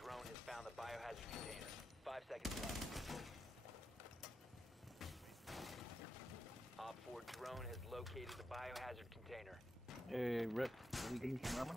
drone has found the biohazard container. Five seconds left. Op 4 drone has located the biohazard container. Hey, Rip, can you give me some armor?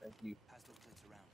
Thank you. Pass those plates around.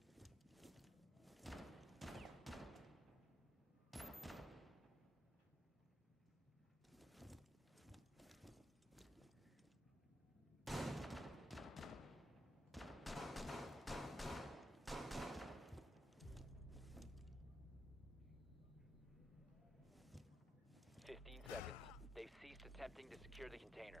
To secure the container.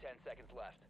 Ten seconds left.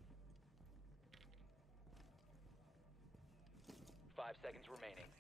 Five seconds remaining.